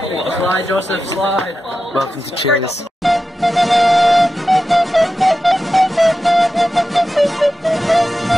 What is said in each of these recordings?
Slide, Joseph, slide. Welcome to Cheers.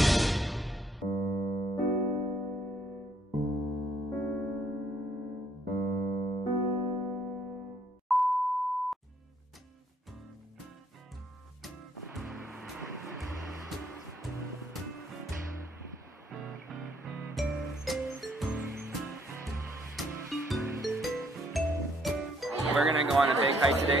We're gonna go on a big hike today.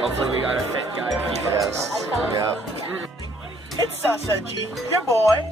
Hopefully we got a fit guy to keep us. Yes. Yeah. It's Sasa G, your boy.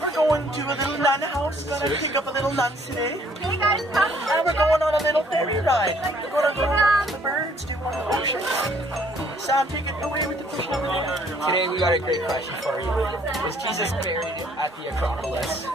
We're going to a little nun house, gonna pick up a little nuns today. Hey guys, come And we're going on a little ferry ride. We're gonna go to the birds, do one of the ocean. Sam, take it away with the push Today we got a great question for you. Is Jesus buried at the Acropolis?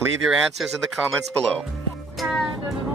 Leave your answers in the comments below. Uh,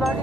Came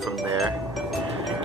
from there,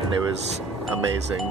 and it was amazing.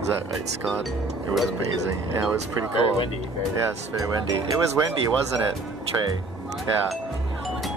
Is that right, Scott? It was amazing. Yeah, it was pretty cool. Very windy, very- Yes, very windy. It was windy, wasn't it, Trey? Yeah.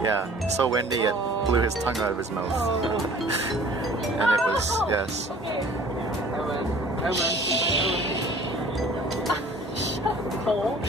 Yeah. So windy it blew his tongue out of his mouth. and it was yes. Behind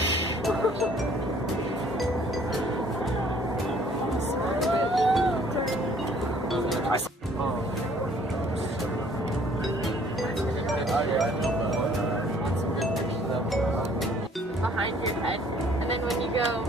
your head. And then when you go,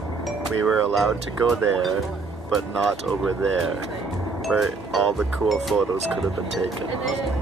We were allowed to go there, but not over there, where all the cool photos could have been taken.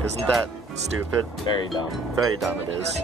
Isn't that stupid? Very dumb. Very dumb it is.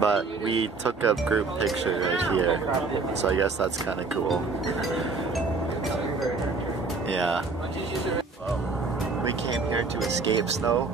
But we took a group picture right here, so I guess that's kind of cool. Yeah. We came here to escape snow,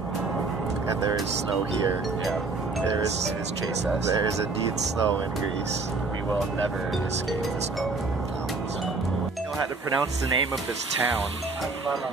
and there is snow here. Yeah. There is Please chase us. there is indeed snow in Greece. We will never escape the snow. I don't know how to pronounce the name of this town,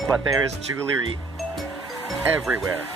but there is jewelry everywhere.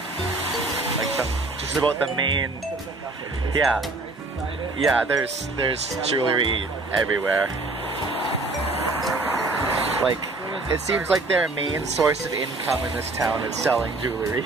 Like the, just about the main. Yeah, yeah. There's there's jewelry everywhere. Like it seems like their main source of income in this town is selling jewelry.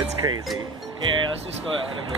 it's crazy. Here, let's just go ahead of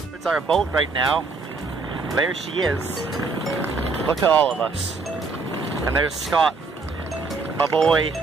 it. It's our boat right now. There she is. Look at all of us. And there's Scott, my boy.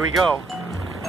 Here we go.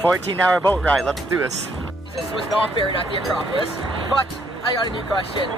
14 hour boat ride. Let's do this. This was not buried at the Acropolis, but I got a new question.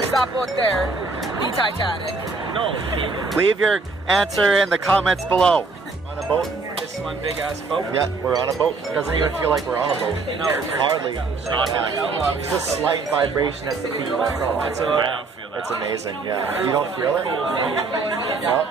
Is that boat there the Titanic? No, Leave your answer in the comments below. On a boat? this one big ass boat. Yeah, we're on a boat. It Doesn't even feel like we're on a boat. No, Hardly. It's a slight vibration at the feet. That's all. That's what I don't feel that. It's amazing, yeah. You don't feel it? No?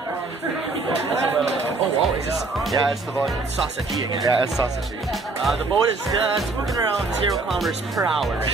Oh, wow, is this Yeah, it's the boat. sausage again? Yeah, it's sausage. Uh, the boat is just moving around zero kilometers per hour.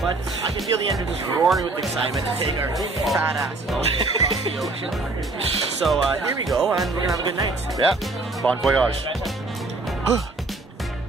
but I can feel the engine just roaring with excitement to take our fat asses all the way across the ocean. So uh, here we go, and we're gonna have a good night. Yeah, bon voyage.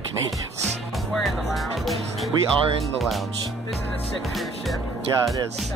Canadians. We're in the lounge. We are in the lounge. This is a sick cruise ship. Yeah, it is.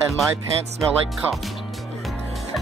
And my pants smell like coffee.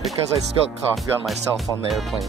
Because I spilled coffee on myself on the airplane.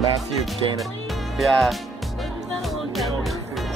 Matthew Dana. Yeah.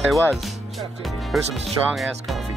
It was. It was some strong ass coffee.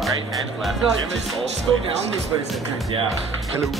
Right and left. gym is both Go down this way. Yeah. Hello.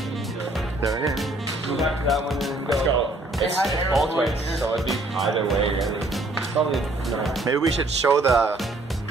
There I am. Go back to that one and Let's go. It's, it's both ways, so it'd be either way, really. Probably no. Maybe we should show the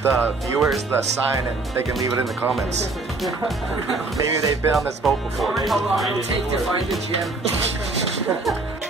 the viewers the sign and they can leave it in the comments. Maybe they've been on this boat before. How long it'll take to find the gym?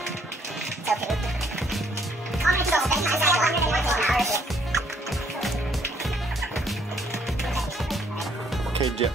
Okay, Jim.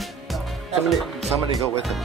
Somebody, somebody go with him.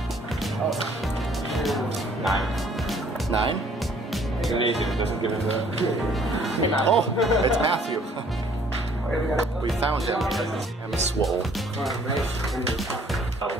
Nine. Nine? Canadian doesn't give him the. Oh, it's Matthew. We found him. I'm swole.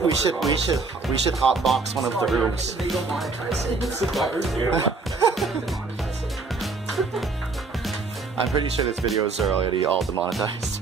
We should, we should, we should hotbox one of the rooms. I'm pretty sure this videos are already all demonetized.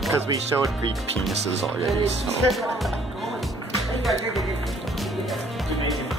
Because we showed Greek penises already, so.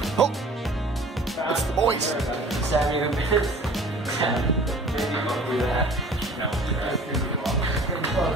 Oh! It's the boys! Sammy the Biz. Maybe don't do that.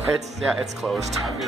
It's, yeah, it's closed. Alright.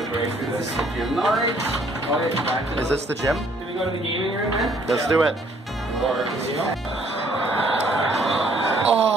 Oh, Alright, back to Is this the gym? Did we go to the gaming room then? Let's do it. Or casino? Oh!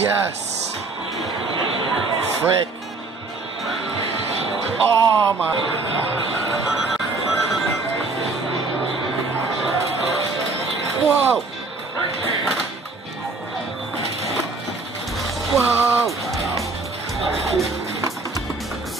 Yes! Frick! Oh my!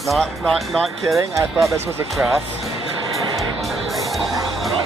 Not, not, not kidding. I thought this was a cross.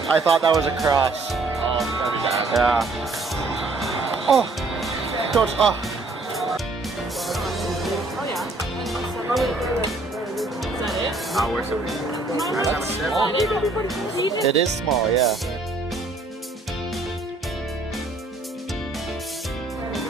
I thought that was a cross. Yeah. Oh! Don't, oh. oh. yeah It is small, yeah.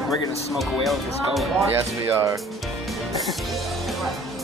We're gonna smoke a whale with this going. Yes, we are.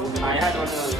I had one of those.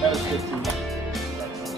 That was 15.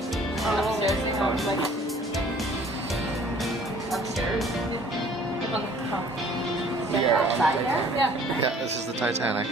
Yeah, this is the Titanic.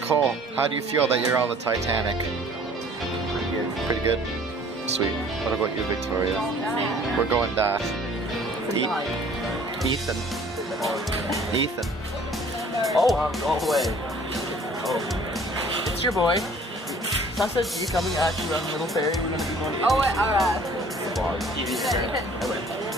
Cole, how do you feel that you're on the Titanic? Pretty good. Pretty good? Sweet. What about you, Victoria? We're going dash. E- Ethan. Ethan. Oh, go away. Oh. It's your boy. Sunset G coming at you on Little Ferry. We're gonna be going to Oh, wait, alright.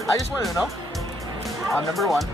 I just wanted to know. I'm number one.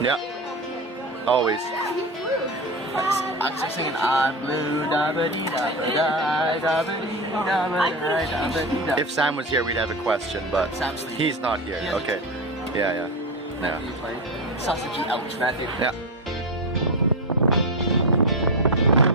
Yeah. Always. I'm just singing I'm blue da ba dee da ba da da ba dee da ba da da ba dee da. If Sam was here, we'd have a question, but Sam's he's not here. Okay. Yeah, yeah. Matthew playing. Sausage ouch, Matthew. Yeah.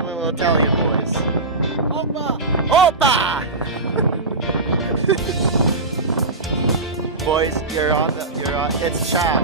Little Italian boys. Opa! Opa! Boys, you're on the, you're on, it's Ciao.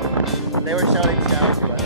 They were shouting Ciao to us.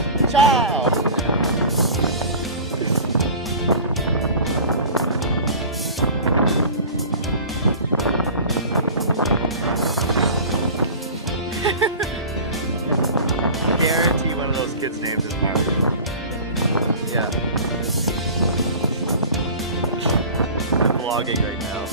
Vlogging right now.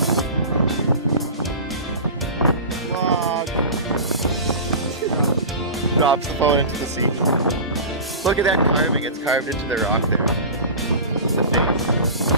Vlog. Drops the phone into the sea. Look at that carving, it's carved into the rock there. The face.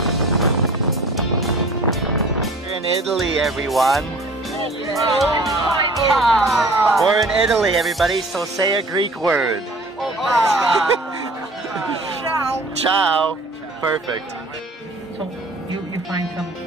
We're in Italy, everyone. We're in Italy, everybody, so say a Greek word. Ciao. Perfect. So you, you find some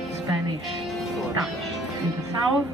south,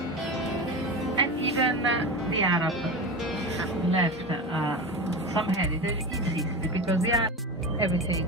and even uh, the Arab left uh, some heritage in because they are everything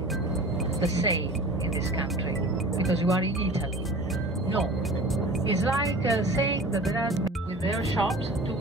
the same in this country because you are in Italy. No, it's like uh, saying that they are with their shops to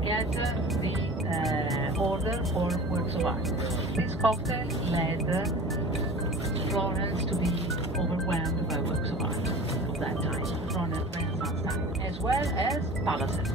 get uh, the uh, order for works of art. This cocktail led uh, Florence to be overwhelmed well as palaces.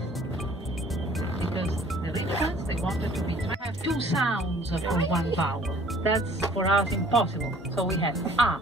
Because the rich ones, they wanted to be have two sounds for one vowel. That's for us impossible. So we have A,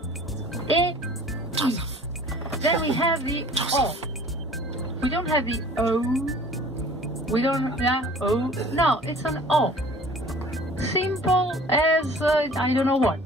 E, I. Then we have the O. We don't have the O. We don't, yeah, O. No, it's an O. Simple as uh, I don't know what.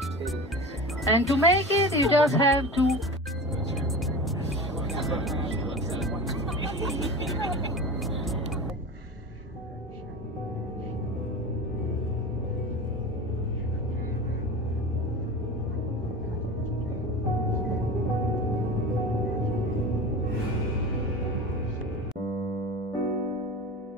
And to make it, you just have to Ha ha ha ha!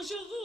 Hoje eu